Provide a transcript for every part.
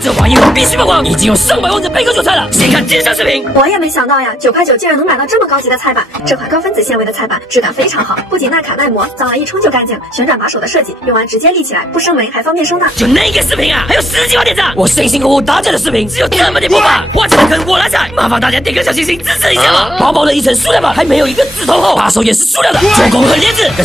这玩意我必须曝光，已经有上百万人备课就菜了。先看奸商视频，我也没想到呀，九块九竟然能买到这么高级的菜板。这款高分子纤维的菜板质感非常好，不仅耐卡耐磨，脏了一冲就干净。旋转把手的设计，用完直接立起来，不生霉还方便收纳。就那个视频啊，还有十几万点赞，我辛辛苦苦搭建的视频只有这么点播放，挖钱的坑我来踩，麻烦大家点个小心心支持一下吧。薄薄的一层塑料板，还没有一个指头厚，把手也是塑料的，做工很劣质，跟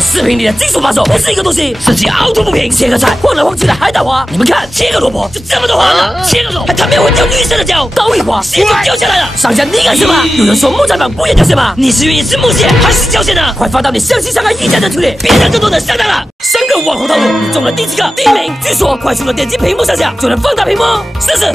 视频里的金属把手不是一个东西，设计凹凸不平，切个菜晃来晃去的还打滑。你们看，切个萝卜就这么多花呢，切个肉还。他喵会掉绿色的胶，刀一滑，鞋就掉下来了。商家你敢吃吗？有人说木材板不也掉线吗？你是愿意吃木屑还是胶线呢？快发到你相亲相爱一家的群里，别让更多人上当了。三个网红套路，你中了第几个？第一名，据说快速的点击屏幕上下就能放大屏幕，试试。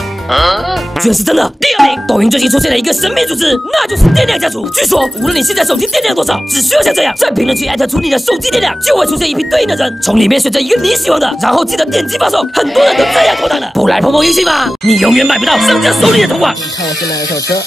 居然是真的。第二名，抖音最近出现了一个神秘组织，那就是电量家族。据说无论你现在手机电量多少，只需要像这样，在评论区艾特出你的手机电量，就会出现一批对应的人，从里面选择一个你喜欢的，然后记得点击发送。很多人都这样脱单了，不来碰碰运气吗？你永远买不到商家手里的同款。你看我新买的小车，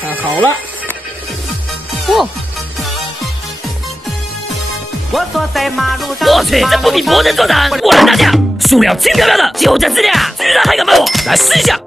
看好了，哇！我坐在马路上，我去，这不比摩登作战？我来打架，塑料轻飘飘的，就这质量，居然还敢卖我？来试一下。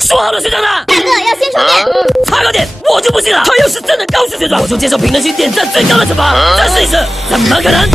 说好了旋转呢？大哥要先充电。差个点，我就不信了。他要是真的高速旋转，我就接受评论区点赞最高的惩罚。再试一次，怎么可能？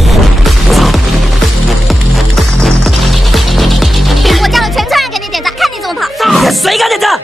我叫了全村人给你点赞，看你怎么跑。你看谁敢点赞？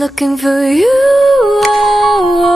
哇，这么漂亮！这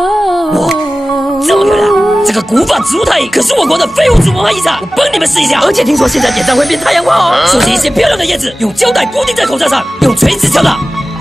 个古法植物台可是我国的非物质文化遗产，我帮你们试一下。而且听说现在点赞会变太阳花哦。收集一些漂亮的叶子，用胶带固定在口罩上，用锤子敲打。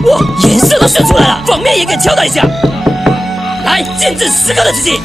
哇，颜色都炫出来了，ฝั่面也给敲打一下。来，见证时刻的奇迹。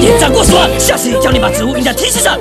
点赞过十万，下次教你把植物印在 T 恤上。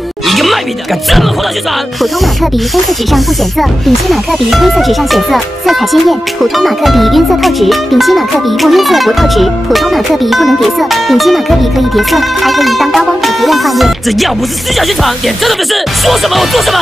敢这么夸大宣传？普通马克笔黑色纸上不显色，丙烯马克笔黑色纸上显色，色彩鲜艳。普通马克笔晕色透纸，丙烯马克笔不晕色不透纸。普通马克笔不能叠色，丙烯马克笔可以叠色，还可以当高光笔提亮画面。这要不是虚假宣传，脸真的粉丝说什么我做什么。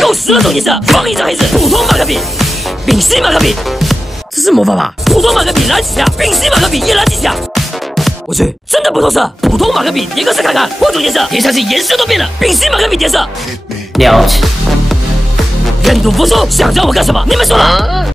够十二种颜色，放一张黑纸。普通马克笔，丙烯马克笔，这是魔法吧？普通马克笔燃几下，丙烯马克笔也燃几下。我去，真的不透色！普通马克笔叠个色看看，换种颜色叠下去颜色都变了。丙烯马克笔叠色，了不起！认赌服输，想叫我干什么？你们说了，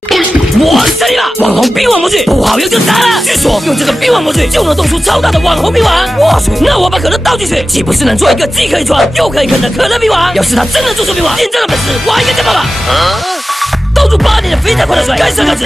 我胜利了！网红冰网模具不好用就砸了。据说用这个冰网模具就能冻出超大的网红冰网。我去，那我把可乐倒进去，岂不是能做一个既可以穿又可以啃的可乐冰网？要是它真的做出冰网，点赞的粉丝挖一个加爸爸！倒出八年的肥宅快乐水，该色该死！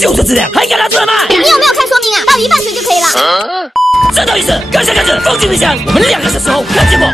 就这质量还敢拿出来卖？你有没有看说明啊？倒一半水就可以了。这倒意思，干下干子，放进冰箱，我们两个小时后看结果。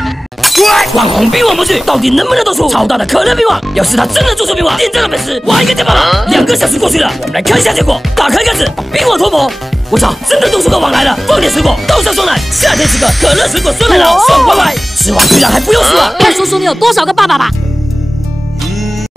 网红冰网模具到底能不能做出超大的可乐冰网？要是它真的做出冰网，点赞的粉丝挖一个加爸爸！两个小时过去了，我们来看一下结果。打开盖子，冰网脱模。我操，真的冻出个网来了！放点水果，倒上酸奶，夏天吃个可乐水果酸奶酪，爽歪歪！吃完居然还不用洗碗，快说说你有多少个爸爸吧！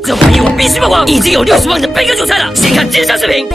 这玩意我必须曝光，已经有六十万人备课韭菜了。先看奸商视频。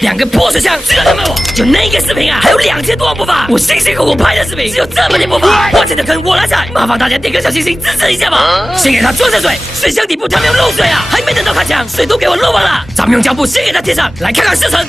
两个破水箱居然能卖我！就那个视频啊，还有两千多万播放。我辛辛苦苦拍的视频只有这么点播放，花钱的坑我来踩，麻烦大家点个小心心支持一下吧。先给他装上水，水箱底部他没有漏水啊，还没等到开枪，水都给我漏完了。咱们用胶布先给他贴上，来看看射程。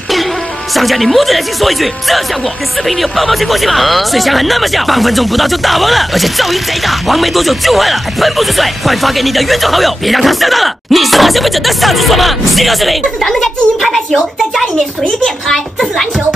商家，你摸着良心说一句，这效果跟视频里有半毛钱关系吗？水箱还那么小，半分钟不到就打完了，而且噪音贼大，玩没多久就坏了，还喷不出水。快发给你的冤种好友，别让他上当了。你是拿消费者当傻子耍吗？先看视频，这是咱们家精英拍拍球，在家里面随便拍，这是篮球。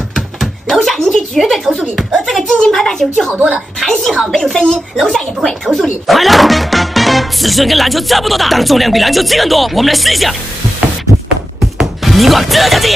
楼下邻居绝对投诉你，而这个精英拍拍球就好多了，弹性好，没有声音，楼下也不会投诉你。快了，尺寸跟篮球差不多大，但重量比篮球轻很多。我们来试一下。你管这叫精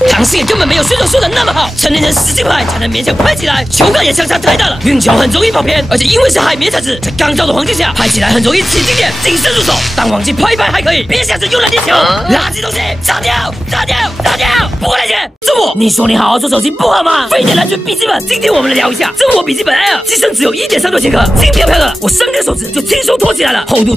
英？弹性根本没有选手说的那么好，成年人使劲拍才能勉强拍起来，球感也相差太大了，运球很容易跑偏，而且因为是海绵材质，在干燥的环境下拍起来很容易起静电，谨慎入手。当忘记拍一拍还可以，别想着用来练球，垃圾东西，炸掉，炸掉，炸掉，不会来钱。这我，你说你好好做手机不好吗？飞碟蓝军笔记本，今天我们来聊一下真我笔记本 Air，机身只有一点三六千克，轻飘飘的，我三根手指就轻松托起来了，厚度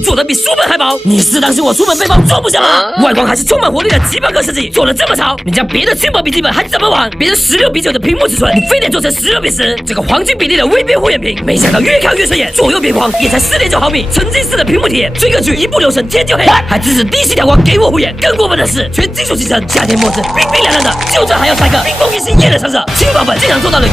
做的比书本还薄。你是担心我出门背包装不下吗？外观还是充满活力的几百个设计。做的这么潮，你家别的轻薄笔记本还怎么玩？别人十六比九的屏幕尺寸，你非得做成十六比十，这个黄金比例的微边护眼屏，没想到越看越顺眼，左右边框也才四点九毫米，沉浸式的屏幕体验，追个剧一不留神天就黑，还支持低吸调光给我护眼，更过分的是全金属集成，夏天墨汁冰冰凉凉的，就这还要塞个冰封一心液冷上。色，轻薄本竟然做到了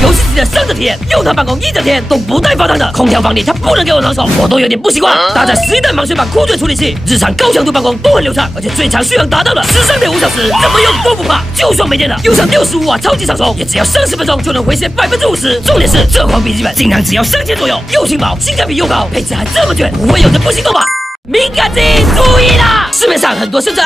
游戏机的上。色体验，用它办公一整天都不带发烫的，空调房里它不能给我冷手，我都有点不习惯。搭载十一代盲水版酷睿处理器，日常高强度办公都很流畅，而且最长续航达到了十三点五小时，怎么用都不怕。就算没电了，用上六十五瓦超级闪充，也只要三十分钟就能回血百分之五十。重点是这款笔记本竟然只要三千左右，又轻薄，性价比又高，配置还这么卷，不会有人不心动吧？敏感肌注意啦！市面上很多生产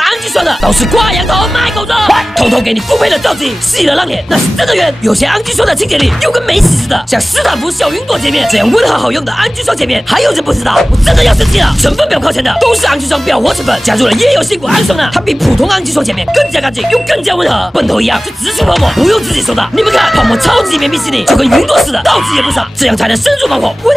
氨基酸的都是挂羊头卖狗肉，偷偷给你复配了皂基，洗了让脸，那是真的冤。有些氨基酸的清洁力又跟没洗似的，像斯坦福小云朵洁面这样温和好用的氨基酸洁面，还有人不知道？我真的要生气了！成分表靠前的都是氨基酸表活成分，加入了椰油性果氨酸钠，它比普通氨基酸洁面更加干净又更加温和，泵头一样就直出泡沫，不用自己收的。你们看，泡沫超级绵密细腻，就跟云朵似的，倒置也不少，这样才能深入毛孔，温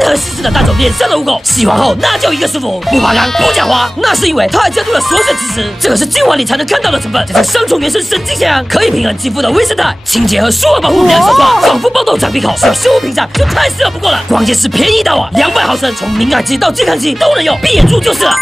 和细致的带走脸上的污垢，洗完后那叫一个舒服，不怕干。不假滑，那是因为它还加入了锁水支持，这可是精华里才能看到的成分，加上双重原生神经酰胺，可以平衡肌肤的微生态，清洁和舒缓保护两手抓，仿佛爆痘长闭口，小修护屏障就太适合不过了。关键是便宜到啊，两百毫升，从敏感肌到健康肌都能用，闭眼入就是了。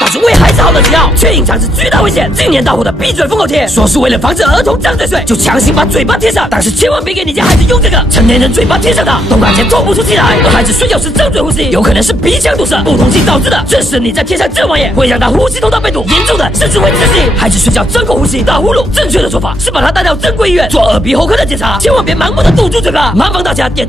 但是为孩子好的机药，却隐藏着巨大危险。今年大火的闭嘴封口贴，说是为了防止儿童张嘴睡，就强行把嘴巴贴上。但是千万别给你家孩子用这个，成年人嘴巴贴上它，动感前透不出气来，而孩子睡觉时张嘴呼吸，有可能是鼻腔堵塞、不通气导致的。这时你再贴上这玩意，会让他呼吸通道被堵，严重的甚至会窒息。孩子睡觉张口呼吸、打呼噜，正确的做法是把他带到正规医院做耳鼻喉科的检查，千万别盲目的堵住嘴巴。麻烦大家点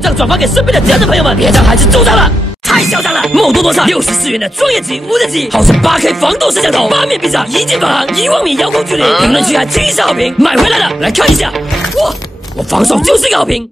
赞转发给身边的家人朋友们，别让孩子中招了。太嚣张了！某多多上六十四元的专业级无人机，号称八 K 防抖摄像头，八面屏障，一键返航，一万米遥控距离，评论区还精神好评，买回来了，来看一下。哇，我防守就是一个好评。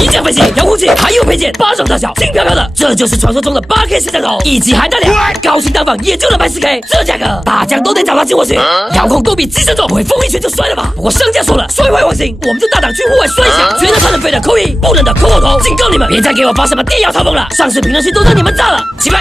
一键飞行，遥控器还有配件，巴掌大小，轻飘飘的，这就是传说中的八 K 摄像头，一机还得了，高清单反也就能拍四 K，这价格大家都得找他进货去。遥控够比机身重，不会风一拳就摔了吧？不过商家说了，摔坏放心，我们就大胆去户外摔一下，觉得它能飞的扣一，不能的扣我头。警告你们，别再给我发什么电压嘲讽了，上次评论区都让你们炸了，起飞！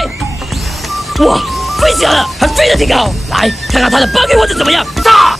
哇，飞起来了，还飞得挺高，来看看它的八 K 画质怎么样？炸！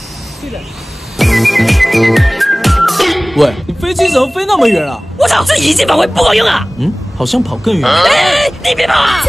喂，你飞机怎么飞那么远啊？我操，这一键返回不好用啊！嗯，好像跑更远。哎，你别跑啊！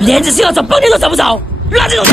连着信号找半天都找不着，垃圾东西！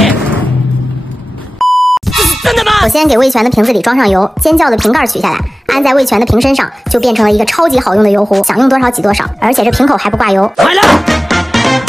这是真的吗？首先给味全的瓶子里装上油，尖叫的瓶盖取下来，安在味全的瓶身上，就变成了一个超级好用的油壶，想用多少挤多少，而且这瓶口还不挂油。买了，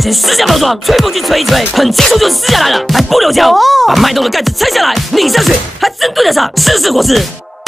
先撕下包装，吹风机吹一吹，很轻松就撕下来了，还不留胶。把脉动的盖子拆下来，拧上去，还真对得上。试试果汁，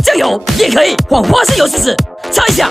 酱油也可以，换花生油试试，擦一下。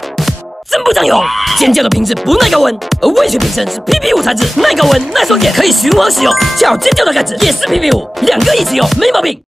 真不沾油，尖叫的瓶子不耐高温，而味全瓶身是 PP 五材质，耐高温、耐双碱，可以循环使用。叫尖叫的盖子也是 PP 五，两个一起用没毛病。